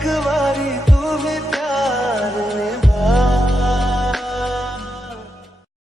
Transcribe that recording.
एक बारी